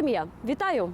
Армія. Вітаю!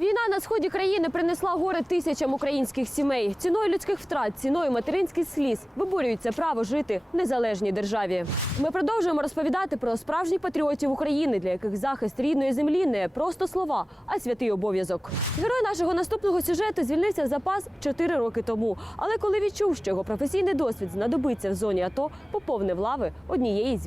Війна на сході країни принесла горе тисячам українських сімей. Ціною людських втрат, ціною материнських сліз виборюється право жити в незалежній державі. Ми продовжуємо розповідати про справжніх патріотів України, для яких захист рідної землі не просто слова, а святий обов'язок. Герой нашого наступного сюжету звільнився запас 4 роки тому. Але коли відчув, що його професійний досвід знадобиться в зоні АТО, поповнив лави однієї з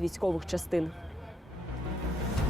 військових частин.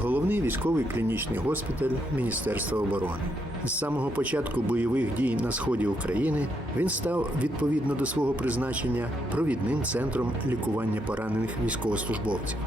Головний військовий клінічний госпіталь Міністерства оборони. З самого початку бойових дій на сході України він став відповідно до свого призначення провідним центром лікування поранених військовослужбовців.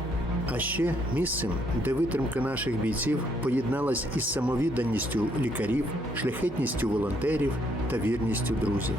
А ще місцем, де витримка наших бійців поєдналась із самовідданістю лікарів, шляхетністю волонтерів та вірністю друзів.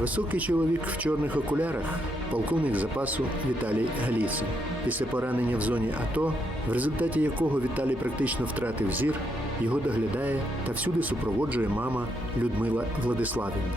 Високий чоловік в чорних окулярах, полковник запасу Віталій Галіцин. Після поранення в зоні АТО, в результаті якого Віталій практично втратив зір, його доглядає та всюди супроводжує мама Людмила Владиславівна.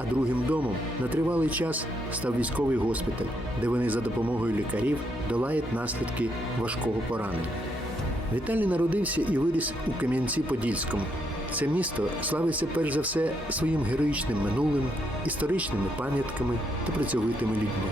А другим домом на тривалий час став військовий госпіталь, де вони за допомогою лікарів долають наслідки важкого поранення. Віталій народився і виріс у Кам'янці-Подільському. Це місто славиться перш за все своїм героїчним минулим, історичними пам'ятками та працьовитими людьми.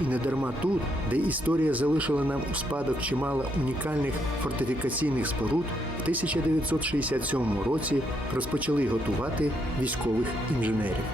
І не дарма тут, де історія залишила нам у спадок чимало унікальних фортифікаційних споруд, в 1967 році розпочали готувати військових інженерів.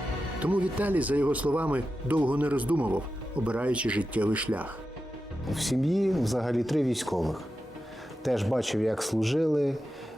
Тому Віталій, за його словами, довго не роздумував, обираючи життєвий шлях. В сім'ї взагалі три військових. Теж бачив, як служили,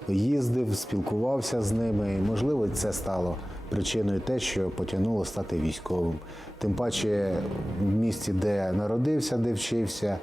їздив, спілкувався з ними. І, можливо, це стало причиною те, що потягнуло стати військовим. Тим паче в місті, де народився, де вчився,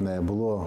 е, було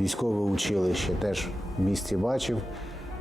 військове училище. Теж в місті бачив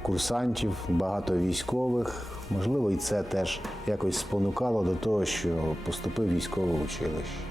курсантів, багато військових. Можливо, і це теж якось спонукало до того, що поступив військове училище.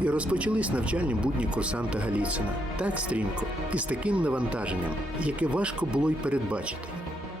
І розпочались навчальні будні курсанта Галіцина так стрімко і з таким навантаженням, яке важко було й передбачити.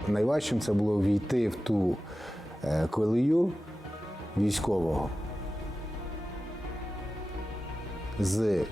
Найважчим це було війти в ту е, колею військового з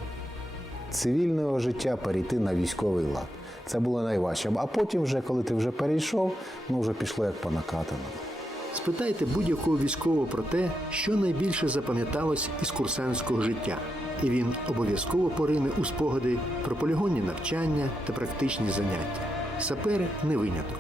цивільного життя перейти на військовий лад. Це було найважче. А потім, вже, коли ти вже перейшов, ну вже пішло як по накатаному. Спитайте будь-якого військового про те, що найбільше запам'яталось із курсантського життя, і він обов'язково порине у спогади про полігонні навчання та практичні заняття. Сапери не виняток.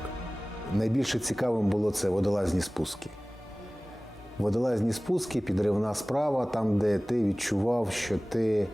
Найбільше цікавим було це водолазні спуски. Водолазні спуски, підривна справа, там, де ти відчував, що ти.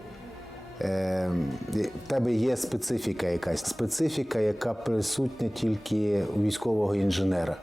Е, в тебе є специфіка якась. Специфіка, яка присутня тільки у військового інженера.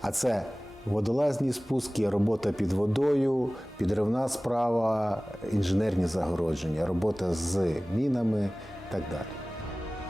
А це водолазні спуски, робота під водою, підривна справа, інженерні загородження, робота з мінами і так далі.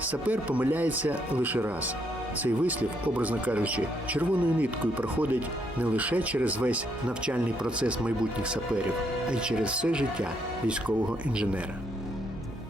Сапер помиляється лише раз. Цей вислів, образно кажучи, червоною ниткою проходить не лише через весь навчальний процес майбутніх саперів, а й через все життя військового інженера.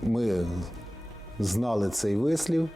Ми знали цей вислів,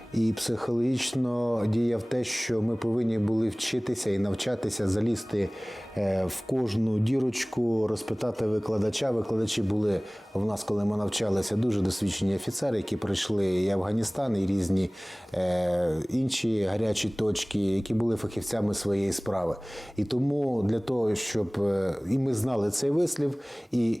і психологічно діяв те, що ми повинні були вчитися і навчатися залізти е, в кожну дірочку, розпитати викладача. Викладачі були в нас, коли ми навчалися, дуже досвідчені офіцери, які пройшли і Афганістан, і різні е, інші гарячі точки, які були фахівцями своєї справи. І тому для того, щоб е, і ми знали цей вислів, і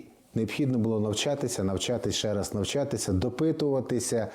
необхідно було навчатися, навчатися ще раз навчатися, допитуватися.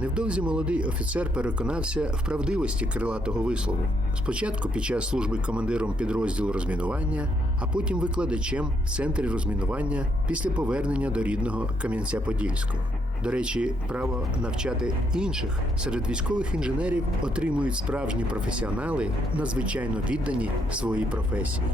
Невдовзі молодий офіцер переконався в правдивості крилатого вислову. Спочатку під час служби командиром підрозділу розмінування, а потім викладачем в центрі розмінування після повернення до рідного Кам'янця-Подільського. До речі, право навчати інших серед військових інженерів отримують справжні професіонали, надзвичайно віддані своїй професії.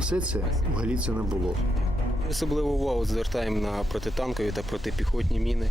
Все це у Галіцина було. Особливу увагу звертаємо на протитанкові та протипіхотні міни.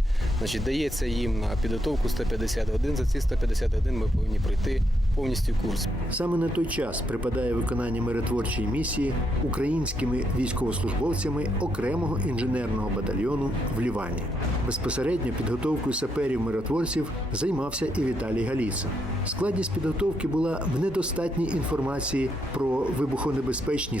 Значить, дається їм на підготовку 150 годин. За ці 150 годин ми повинні пройти повністю курс. Саме на той час припадає виконання миротворчої місії українськими військовослужбовцями окремого інженерного батальйону в Лівані. Безпосередньо підготовкою саперів-миротворців займався і Віталій Галіцин. Складність підготовки була в недостатній інформації про вибухонебезпечні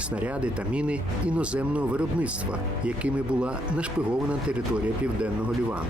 снаряди та міни іноземного виробництва, якими була нашпигована територія південного Лівану.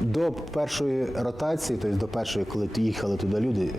До першої ротації, тобто до першої, коли їхали туди люди,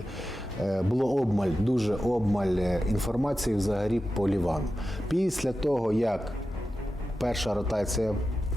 е, було обмаль, дуже обмаль е, інформації взагалі по Лівану. Після того, як перша ротація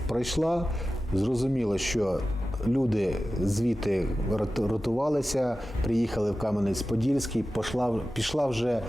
пройшла, зрозуміло, що люди звідти ротувалися, приїхали в Кам'янець-Подільський, пішла, пішла вже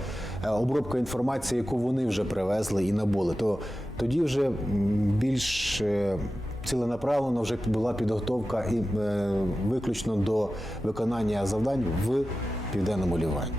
е, обробка інформації, яку вони вже привезли і набули. То тоді вже більш ціленаправлено вже була підготовка і е, виключно до виконання завдань в південному Лівані.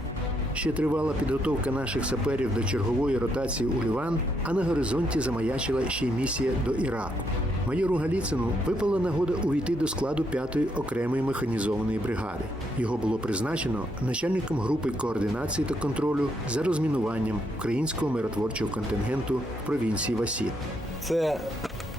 Ще тривала підготовка наших саперів до чергової ротації у Ліван, а на горизонті замаячила ще й місія до Іраку. Майору Галіцину випала нагода увійти до складу 5-ї окремої механізованої бригади. Його було призначено начальником групи координації та контролю за розмінуванням українського миротворчого контингенту в провінції Васід. Це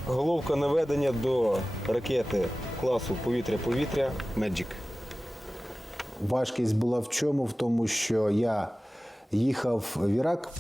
головка наведення до ракети класу повітря-повітря Magic. Важкість була в чому? В тому, що я їхав в Ірак,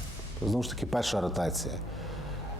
знову ж таки, перша ротація.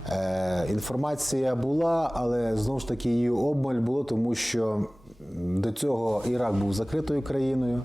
Е, інформація була, але знову ж таки її обмаль було, тому що до цього Ірак був закритою країною.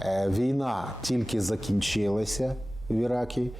Е, війна тільки закінчилася в Іракі.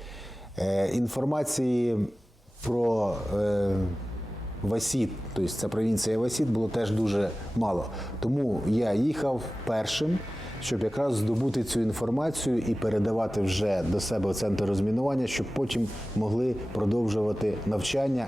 Е, інформації про е, Васід, тобто це провінція Васід, було теж дуже мало. Тому я їхав першим, щоб якраз здобути цю інформацію і передавати вже до себе в центр розмінування, щоб потім могли продовжувати навчання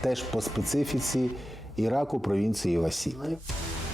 теж по специфіці Іраку, провінції Васід.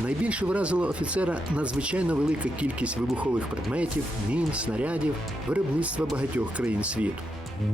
Найбільше вразила офіцера надзвичайно велика кількість вибухових предметів, мін, снарядів, виробництва багатьох країн світу.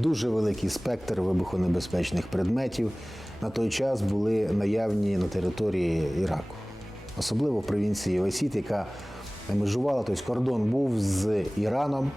Дуже великий спектр вибухонебезпечних предметів на той час були наявні на території Іраку, особливо в провінції Васіт, яка межувала, тобто кордон був з Іраном.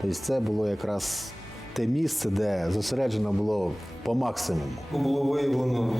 Тобто це було якраз те місце, де зосереджено було по максимуму. Було виявлено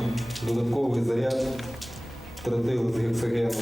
додатковий заряд тротил з гексогеном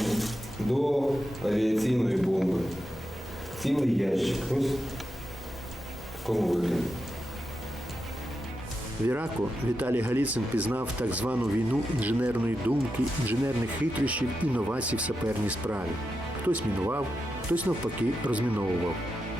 до авіаційної бомби. Цілий ящик. Ось в такому вигляді. В Іраку Віталій Галіцин пізнав так звану війну інженерної думки, інженерних хитрощів, інновацій в саперній справі. Хтось мінував, хтось навпаки розміновував.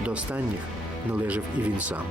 До останніх належав і він сам.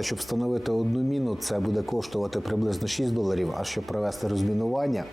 Щоб встановити одну міну, це буде коштувати приблизно 6 доларів, а щоб провести розмінування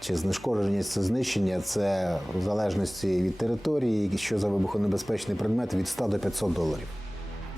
чи знешкодження це знищення, це в залежності від території, що за вибухонебезпечний предмет від 100 до 500 доларів.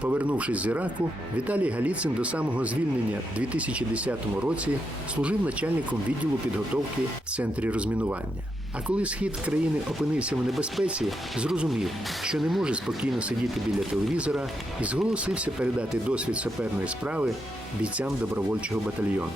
Повернувшись з Іраку, Віталій Галіцин до самого звільнення в 2010 році служив начальником відділу підготовки в центрі розмінування. А коли схід країни опинився в небезпеці, зрозумів, що не може спокійно сидіти біля телевізора і зголосився передати досвід саперної справи бійцям добровольчого батальйону.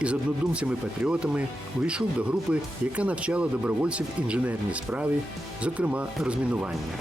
І з однодумцями-патріотами увійшов до групи, яка навчала добровольців інженерній справі, зокрема розмінування.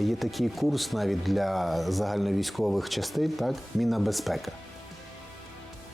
Є такий курс навіть для загальновійськових частин, так, мінна безпека.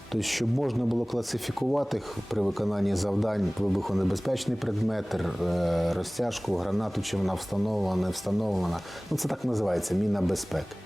Тобто, щоб можна було класифікувати при виконанні завдань вибухонебезпечний предмет, е, розтяжку, гранату, чи вона встановлена, не встановлена. Ну, це так називається мінна безпеки.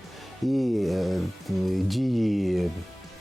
І е, дії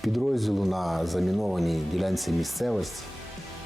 підрозділу на замінованій ділянці місцевості.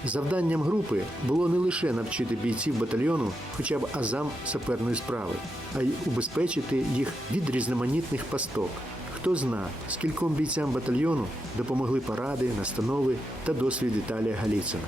Завданням групи було не лише навчити бійців батальйону хоча б азам саперної справи, а й убезпечити їх від різноманітних пасток. Хто зна, скільком бійцям батальйону допомогли поради, настанови та досвід Віталія Галіцина.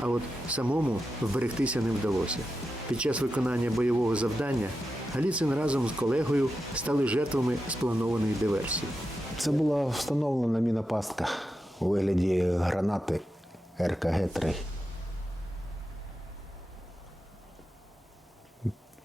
А от самому вберегтися не вдалося. Під час виконання бойового завдання Галіцин разом з колегою стали жертвами спланованої диверсії. Це була встановлена мінопастка у вигляді гранати РКГ-3.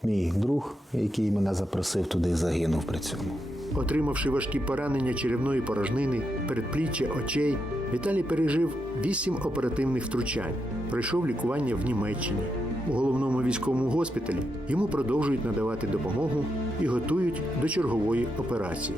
Мій друг, який мене запросив туди, загинув при цьому. Отримавши важкі поранення черевної порожнини, передпліччя, очей, Віталій пережив вісім оперативних втручань. Пройшов лікування в Німеччині. У головному військовому госпіталі йому продовжують надавати допомогу і готують до чергової операції.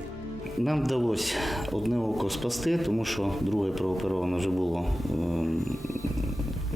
Нам вдалося одне око спасти, тому що друге прооперовано вже було ем,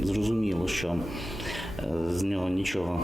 зрозуміло, що е, з нього нічого.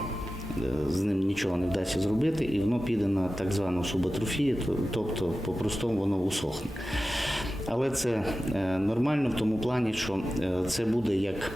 е, З ним нічого не вдасться зробити, і воно піде на так звану субатрофію, тобто по-простому воно усохне. Але це е, нормально в тому плані, що це буде як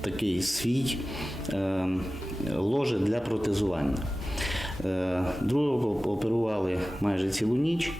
такий свій е, ложе для протезування. Е, Другого оперували майже цілу ніч.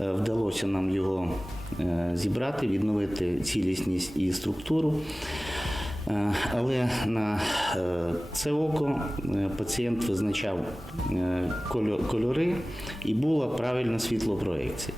Е, Вдалося нам його е, зібрати, відновити цілісність і структуру. Але на це око пацієнт визначав кольори і була правильна світлопроекція.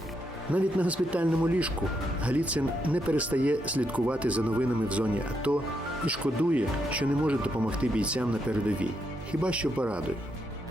Навіть на госпітальному ліжку Галіцин не перестає слідкувати за новинами в зоні АТО і шкодує, що не може допомогти бійцям на передовій. Хіба що порадує.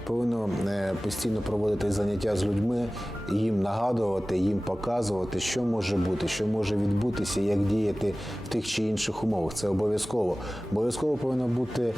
Повинно е, постійно проводити заняття з людьми, їм нагадувати, їм показувати, що може бути, що може відбутися, як діяти в тих чи інших умовах. Це обов'язково. Обов'язково повинно бути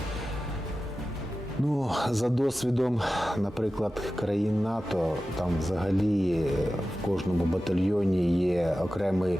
ну, за досвідом, наприклад, країн НАТО. Там взагалі е, в кожному батальйоні є окремий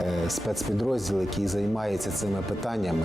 е, спецпідрозділ, який займається цими питаннями.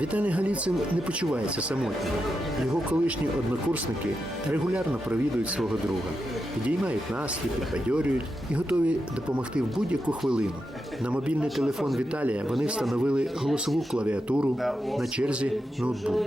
Віталій Галіцин не почувається самотнім. Його колишні однокурсники регулярно провідують свого друга, підіймають настрій, підбадьорюють і готові допомогти в будь-яку хвилину. На мобільний телефон Віталія вони встановили голосову клавіатуру на черзі ноутбук.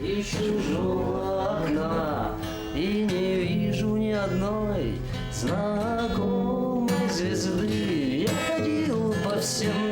из чужого И не вижу ни одной знакомой звезды Я ходил по всем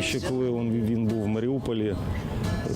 Ще коли він, він був в Маріуполі,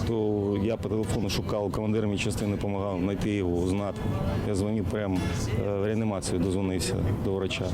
то я по телефону шукав командира мій частини, допомагав знайти його, знати. Я дзвонив прямо е, в реанімацію, дозвонився до врача.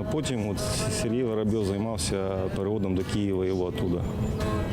А потім от Сергій Воробйов займався переводом до Києва його оттуда,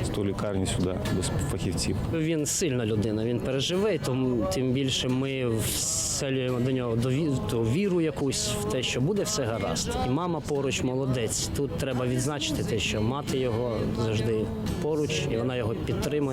з тої лікарні сюди, до фахівців. Він сильна людина, він переживе, тому тим більше ми вселюємо до нього дові- ту віру якусь в те, що буде все гаразд. І мама поруч молодець. Тут треба відзначити те, що мати його завжди поруч, і вона його підтримує.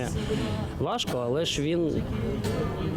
Важко, але ж він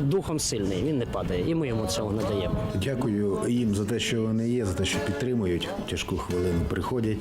духом сильний, він не падає, і ми йому цього не даємо. Дякую їм за те, що вони є, за те, що підтримують тяжку хвилину, приходять,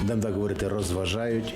будемо так говорити, розважають.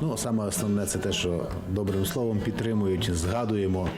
Ну, саме основне це те, що добрим словом підтримують, згадуємо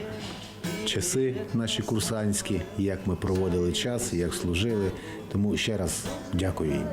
часи наші курсантські, як ми проводили час, як служили. Тому ще раз дякую їм.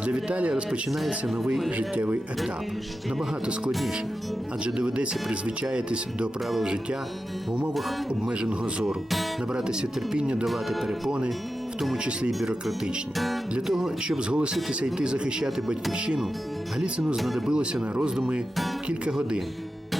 Для Віталія розпочинається новий життєвий етап, набагато складніше, адже доведеться призвичаїтись до правил життя в умовах обмеженого зору, набратися терпіння долати перепони, в тому числі й бюрократичні. Для того, щоб зголоситися йти захищати батьківщину, Галіцину знадобилося на роздуми кілька годин.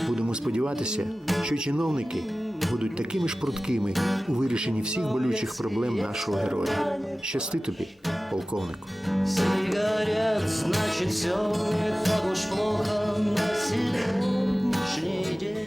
Будемо сподіватися, що чиновники будуть такими ж пруткими у вирішенні всіх болючих проблем нашого героя. Щасти тобі, полковнику. Сигарет, значит, все не так уж плохо на сегодняшний день.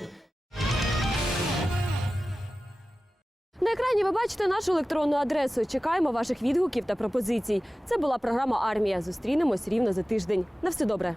На екрані ви бачите нашу електронну адресу. Чекаємо ваших відгуків та пропозицій. Це була програма Армія. Зустрінемось рівно за тиждень. На все добре.